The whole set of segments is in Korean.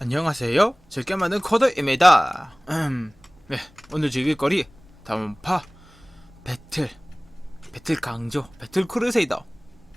안녕하세요. 즐겨 만든 코드입니다. 음, 네, 오늘 즐길 거리 다음파 배틀, 배틀 강조, 배틀 크루세이더,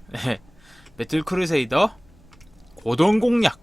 네, 배틀 크루세이더 고동 공략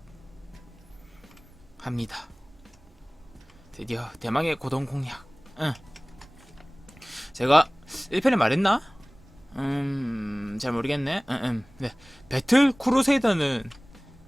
합니다. 드디어 대망의 고동 공략. 응. 제가 1편에 말했나? 음, 잘 모르겠네. 음, 음. 네. 배틀 크루세이더는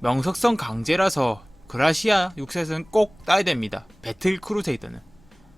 명석성 강제라서 그라시아 6셋은 꼭 따야 됩니다. 배틀 크루세이더는.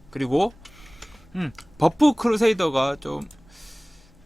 그리고 음, 버프 크루세이더가 좀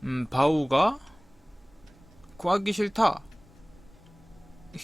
음, 바우가 구하기 싫다.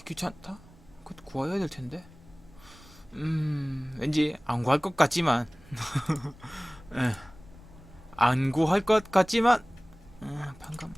귀찮다. 그것도 구해야 될 텐데. 음, 왠지 안 구할 것 같지만. 예. 안 구할 것 같지만 음, 방금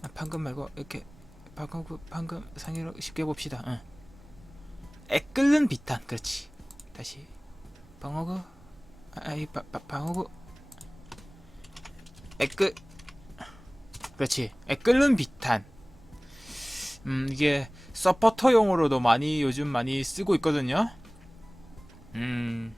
아, 방금 말고 이렇게 방금 그- 방금 상의로 쉽게 봅시다. 응. 애 끓는 비탄 그렇지. 다시 방어구 아이 바, 바, 방어구 애끓 그렇지. 애 끓는 비탄. 음 이게 서포터용으로도 많이 요즘 많이 쓰고 있거든요. 음.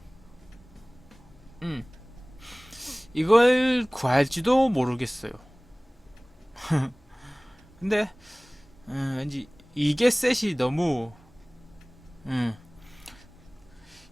음. 이걸 구할지도 모르겠어요. 근데 음, 왠지 이게 셋이 너무 음,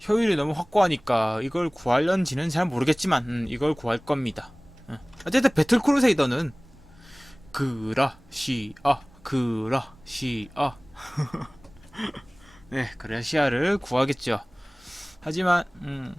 효율이 너무 확고하니까 이걸 구하려는지는 잘 모르겠지만 음, 이걸 구할 겁니다. 음. 어쨌든 배틀 크루세이더는 그라시아 그라시아 네 그라시아를 구하겠죠. 하지만 음,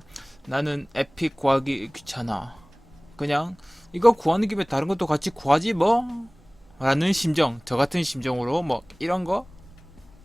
나는 에픽 구하기 귀찮아. 그냥 이거 구하는 김에 다른 것도 같이 구하지 뭐 라는 심정 저 같은 심정으로 뭐 이런 거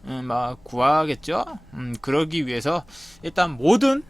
음, 막 구하겠죠? 음, 그러기 위해서 일단 모든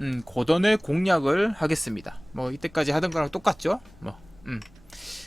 음, 고던의 공략을 하겠습니다. 뭐 이때까지 하던 거랑 똑같죠? 뭐 음.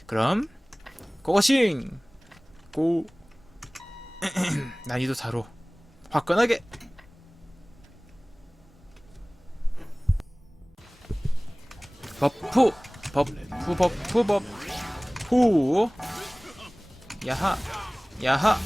그럼 고고싱! 고. 난이도 4로 화끈하게! 버프! 버프 버프 버프 야하. 야하.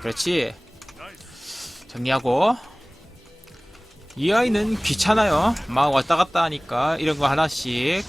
그렇지. 정리하고. 이 아이는 귀찮아요. 막 왔다 갔다 하니까 이런 거 하나씩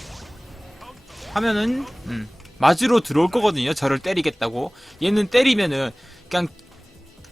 하면은 음, 맞으러 들어올 거거든요. 저를 때리겠다고. 얘는 때리면은 그냥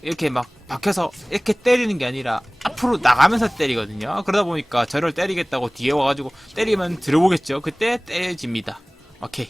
이렇게 막 박혀서 이렇게 때리는 게 아니라 앞으로 나가면서 때리거든요. 그러다 보니까 저를 때리겠다고 뒤에 와가지고 때리면 들어보겠죠. 그때 때려집니다. 오케이.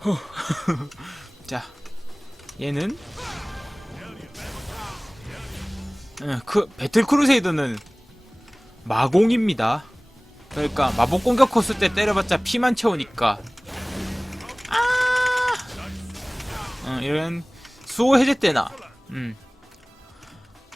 후. 자 얘는 예, 그 배틀 크루세이더는 마공입니다. 그러니까 마법 공격 코스 때 때려봤자 피만 채우니까 아 어, 이런 수호 해제 때나 음.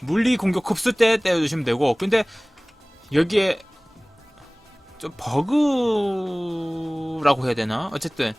물리 공격 흡수 때 때려주시면 되고 근데 여기에 좀 버그라고 해야 되나 어쨌든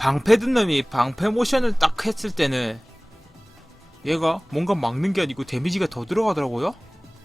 방패 든 놈이 방패 모션을 딱 했을 때는 얘가 뭔가 막는 게 아니고 데미지가 더 들어가더라고요.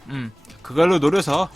음, 그걸로 노려서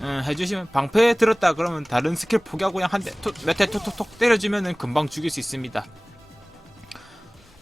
음, 해주시면 방패 들었다 그러면 다른 스킬 포기하고 그냥 한 대, 몇 대 톡톡톡 때려주면은 금방 죽일 수 있습니다.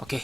오케이.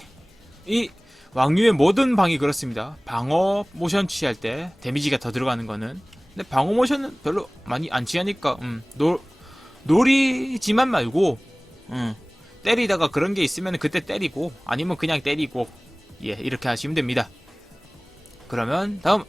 이 왕류의 모든 방이 그렇습니다. 방어 모션 취할 때 데미지가 더 들어가는 거는. 근데 방어 모션은 별로 많이 안 취하니까, 음, 노, 노리지만 말고, 음, 때리다가 그런 게 있으면 그때 때리고 아니면 그냥 때리고 예 이렇게 하시면 됩니다. 그러면 다음.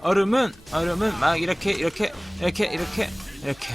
얼음은 얼음은 막 이렇게 이렇게 이렇게 이렇게 이렇게.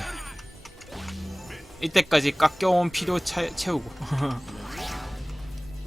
이때까지 깎여온 피도 차, 채우고.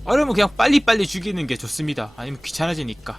얼음은 그냥 빨리빨리 죽이는 게 좋습니다. 아니면 귀찮아지니까.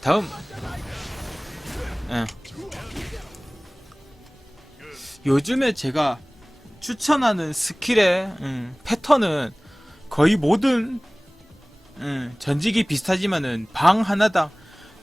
다음. 예. 요즘에 제가 추천하는 스킬의 음, 패턴은 거의 모든 음, 전직이 비슷하지만은 방 하나당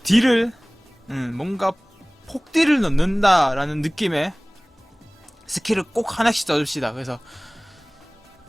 딜을 음, 뭔가 폭딜을 넣는다라는 느낌의 스킬을 꼭 하나씩 써줍시다. 그래서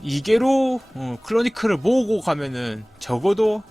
이계로 어, 클로니클을 모으고 가면은 적어도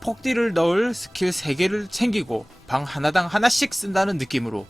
폭딜을 넣을 스킬 3개를 챙기고 방 하나당 하나씩 쓴다는 느낌으로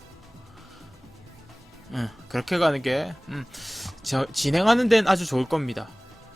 음, 그렇게 가는 게 음, 저, 진행하는 데는 아주 좋을 겁니다.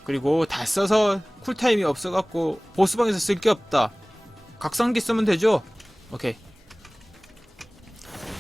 그리고 다 써서 쿨타임이 없어갖고 보스방에서 쓸 게 없다. 각성기 쓰면 되죠? 오케이.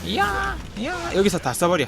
이야, 이야, 여기서 다 써버려.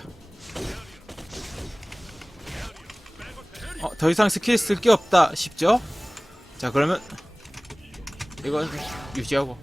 어, 더 이상 스킬 쓸 게 없다 싶죠? 자, 그러면 이건 유지하고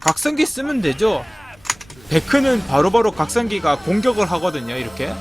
각성기 쓰면 되죠? 베크는 바로바로 각성기가 공격을 하거든요, 이렇게.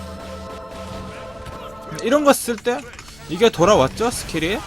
이런 거 쓸 때 이게 돌아왔죠, 스킬이?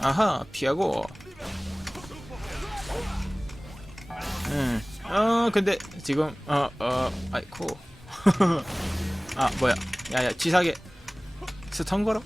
아하, 피하고. 음, 어, 근데 지금 어, 어, 아이쿠. 아, 뭐야? 야야, 치사하게 스턴 걸어?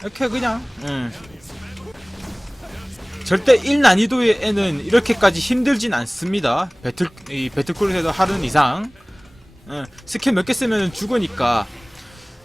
이렇게 그냥 음. 절대 1 난이도의 애는 이렇게까지 힘들진 않습니다. 배틀 이 배틀크루세더 하는 이상 음, 스킬 몇 개 쓰면 죽으니까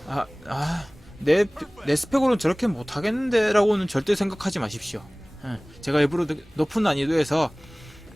아, 아, 내, 내 스펙으로는 저렇게 못하겠는데 라고는 절대 생각하지 마십시오. 음, 제가 일부러 높- 높은 난이도에서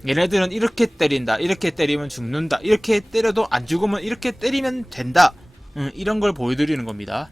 얘네들은 이렇게 때린다, 이렇게 때리면 죽는다, 이렇게 때려도 안 죽으면 이렇게 때리면 된다. 음, 이런 걸 보여드리는 겁니다.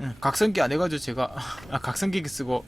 응, 각성기 안 해가지고 제가 아, 각성기 쓰고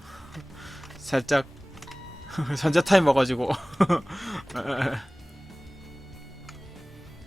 살짝 전자 타임 와가지고.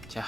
자.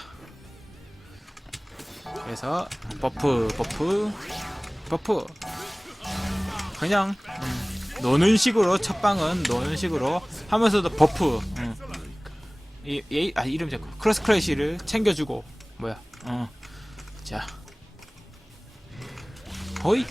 그래서 버프 버프 버프. 그냥 음, 노는 식으로 첫 방은 노는 식으로 하면서도 버프. 음. 이, 이, 아 이름 자꾸. 크로스 크래시를 챙겨주고. 뭐야? 어. 자 호이.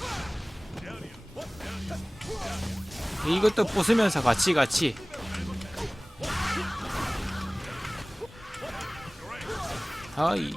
이것도 부수면서 같이 같이. 하이.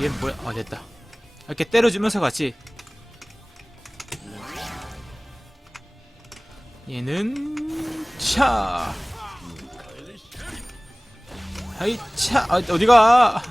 얘 뭐야? 아 됐다. 이렇게 때려주면서 같이. 얘는 차. 하이 차. 아, 어디가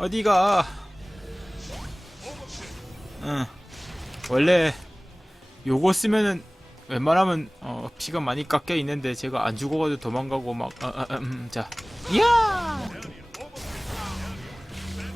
어디가? 응. 원래 요거 쓰면은 웬만하면 어, 피가 많이 깎여 있는데 제가 안 죽어가지고 도망가고 막 아, 아, 음, 자, 이야.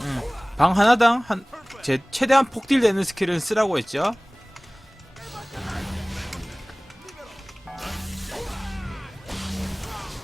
응. 방 하나당 한 제 최대한 폭딜 되는 스킬은 쓰라고 했죠.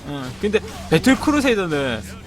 응. 근데 배틀 크루세이더는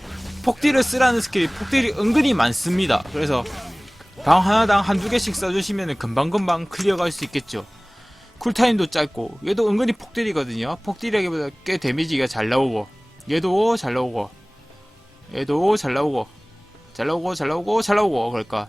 폭딜을 쓰라는 스킬이 폭딜이 은근히 많습니다. 그래서 방 하나당 한두 개씩 써주시면 금방금방 클리어 갈 수 있겠죠. 쿨타임도 짧고 얘도 은근히 폭딜이거든요. 폭딜이라기보다 꽤 데미지가 잘 나오고 얘도 잘 나오고 얘도 잘 나오고 잘 나오고 잘 나오고 잘 나오고 그러니까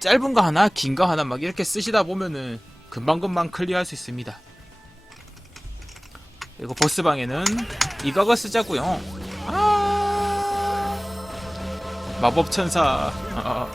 짧은 거 하나 긴 거 하나 막 이렇게 쓰시다 보면은 금방금방 클리어 할 수 있습니다. 그리고 보스방에는 이거가 쓰자고요. 아 마법 천사. 어.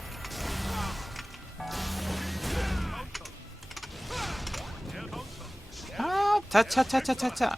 아, 차차차차차차.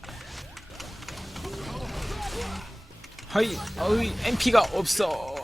하이, 어이, MP가 없어.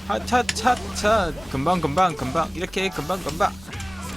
하차차차 금방 금방 금방 이렇게 금방 금방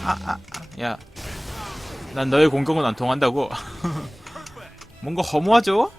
아아 아, 야. 난 너의 공격은 안 통한다고. 뭔가 허무하죠?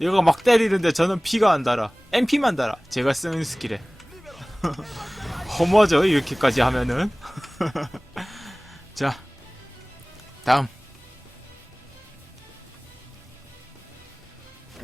얘가 막 때리는데 저는 피가 안 달아. MP만 달아. 제가 쓰는 스킬에. 허무하죠? 이렇게까지 하면은. 자, 다음.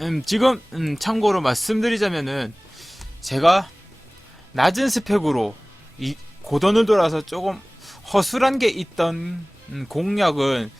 음, 지금, 음, 참고로 말씀드리자면은, 제가 낮은 스펙으로 이 고던을 돌아서 조금 허술한 게 있던 음, 공략은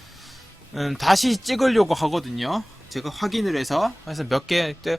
음, 다시 찍으려고 하거든요. 제가 확인을 해서 그래서 몇개 때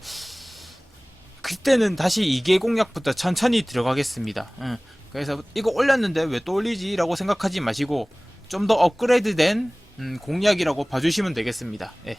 그때는 다시 2개 공략부터 천천히 들어가겠습니다. 음, 그래서 이거 올렸는데 왜 또 올리지라고 생각하지 마시고 좀 더 업그레이드된 음, 공략이라고 봐주시면 되겠습니다. 예.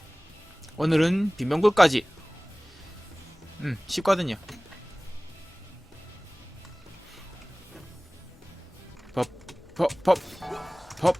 오늘은 빈명굴까지 음, 쉽거든요. 법, 법, 법, 법,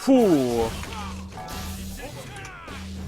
후.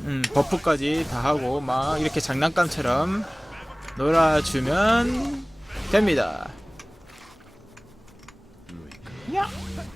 음, 버프까지 다 하고, 막, 이렇게 장난감처럼, 놀아주면 됩니다. 야.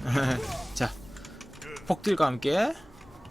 자, 폭들과 함께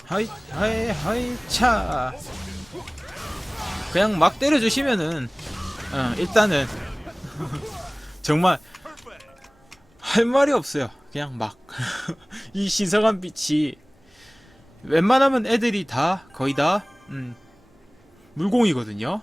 하이 하이 하이 차. 그냥 막 때려주시면은 어, 일단은 정말 할 말이 없어요. 그냥 막 이 신성한 빛이 웬만하면 애들이 다 거의 다 음, 물공이거든요.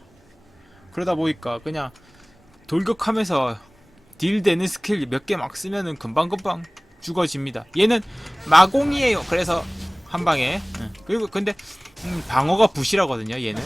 그러다 보니까 그냥 돌격하면서 딜 되는 스킬 몇 개 막 쓰면은 금방금방 죽어집니다. 얘는 마공이에요. 그래서 한 방에 응. 그리고 근데 음, 방어가 부실하거든요. 얘는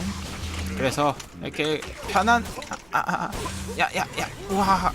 그래서 이렇게 편한 아아야야야 와야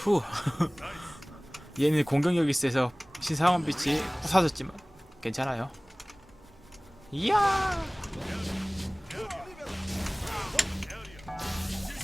후. 얘는 공격력이 세서 신상한 빛이 부사졌지만 괜찮아요. 이야!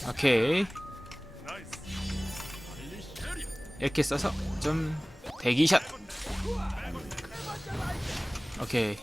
오케이. 이렇게 써서 좀 대기샷. 오케이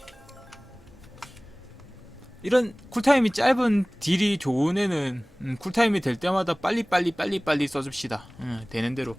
이런 쿨타임이 짧은 딜이 좋은 애는 음, 쿨타임이 될 때마다 빨리빨리 빨리빨리 써줍시다 음, 되는 대로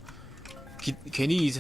기- 괜히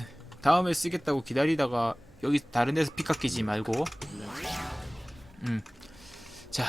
다음에 쓰겠다고 기다리다가 여기 다른 데서 피 깎이지 말고 음. 자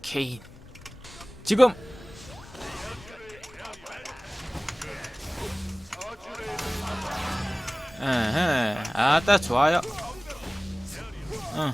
케인 지금 아따 좋아요. 응.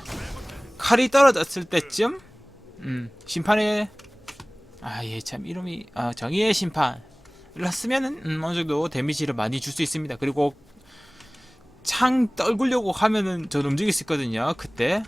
칼이 떨어졌을 때쯤, 음, 심판의 아 예 참 이름이 아, 정의의 심판을 쓰면은 음, 어느 정도 데미지를 많이 줄 수 있습니다. 그리고 창 떨구려고 하면은 전 움직일 수 있거든요. 그때.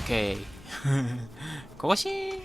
오케이. 그것이.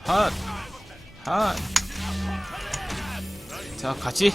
핫 핫. 자 같이.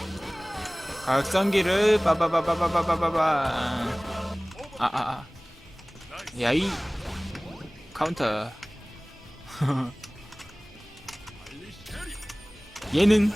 각성기를 빠바바바바바바바. 아아아. 야이 카운터. 얘는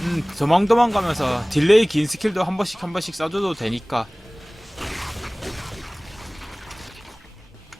음, 도망도망 가면서 딜레이 긴 스킬도 한 번씩 한 번씩 써줘도 되니까.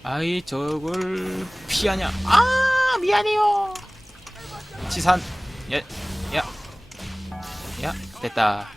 아이 저걸 피하냐? 아 미안해요. 치산. 야야야 됐다.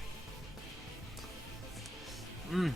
음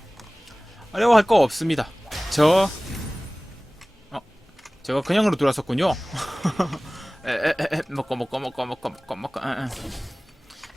어려워할 거 없습니다. 저 어, 제가 그냥으로 돌았었군요. 에에에 먹고 먹고 먹고 먹고 먹고 먹고.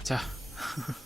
자.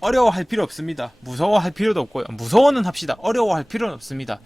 어려워할 필요 없습니다. 무서워할 필요도 없고요. 무서워는 합시다. 어려워할 필요는 없습니다.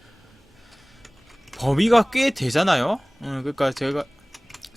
범위가 꽤 되잖아요. 음, 그러니까 제가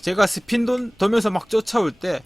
제가 스핀 돈, 돌면서 막 쫓아올 때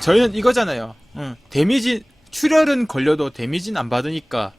저희는 이거잖아요. 음, 데미지 출혈은 걸려도 데미지는 안 받으니까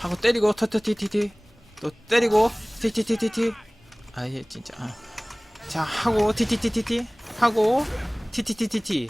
하고 때리고 터터티티티. 또 때리고 티티티티티 아예 진짜 아. 자 하고 티티티티티 하고 티티티티티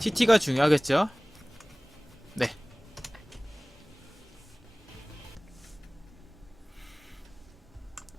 TT가 중요하겠죠? 네.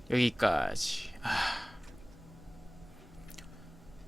여기까지. 아.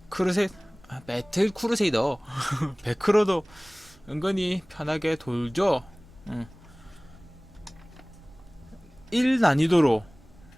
크루세 아, 배틀 크루세이더 베크로도 은근히 편하게 돌죠. 응. 1 난이도로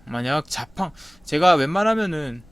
만약 자팡 제가 웬만하면은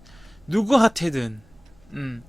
누구한테든 음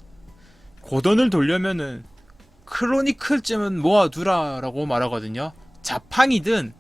고던을 돌려면은 크로니클쯤은 모아두라라고 말하거든요. 자팡이든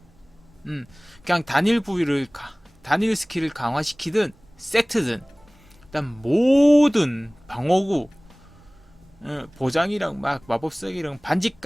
음 그냥 단일 부위를 가- 단일 스킬을 강화시키든 세트든 일단 모든 방어구 어, 보장이랑 막 마법석이랑 반지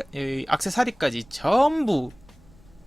악세사리까지 전부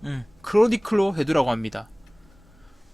음, 크로니클로 해두라고 합니다.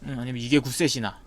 음, 아니면 이게 굿셋이나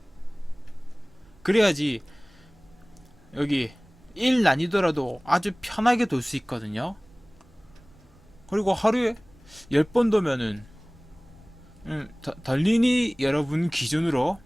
그래야지 여기 1 난이더라도 아주 편하게 돌 수 있거든요. 그리고 하루에 10번 도면은 음, 더- 덜린이 여러분 기준으로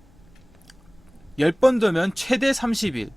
10번 도면 최대 30일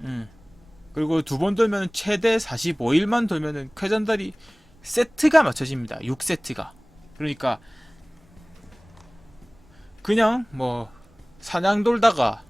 음, 그리고 두 번 돌면 최대 45일만 돌면은 쾌전달이 세트가 맞춰집니다. 6세트가 그러니까 그냥 뭐 사냥 돌다가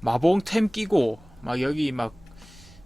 마봉템 끼고 막 여기 막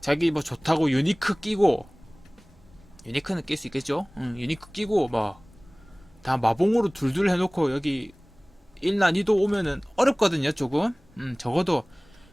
자기 뭐 좋다고 유니크 끼고 유니크는 낄 수 있겠죠? 응, 유니크 끼고 막 다 마봉으로 둘둘 해놓고 여기 1난이도 오면은 어렵거든요 조금 음, 적어도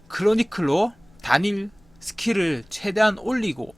크로니클로 단일 스킬을 최대한 올리고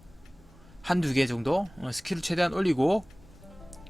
한두 개 정도 어, 스킬을 최대한 올리고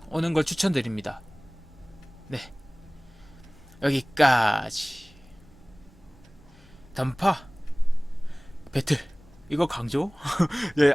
오는 걸 추천드립니다. 네. 여기까지. 던파. 배틀. 이거 강조? 예,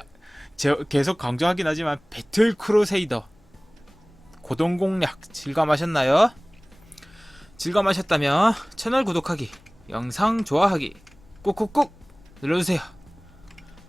제, 계속 강조하긴 하지만 배틀 크루세이더. 고동 공략 질감하셨나요? 질감하셨다면 채널 구독하기, 영상 좋아하기 꾹꾹꾹 눌러주세요.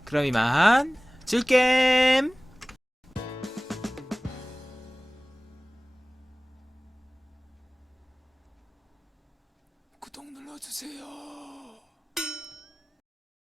그럼 이만 질겜!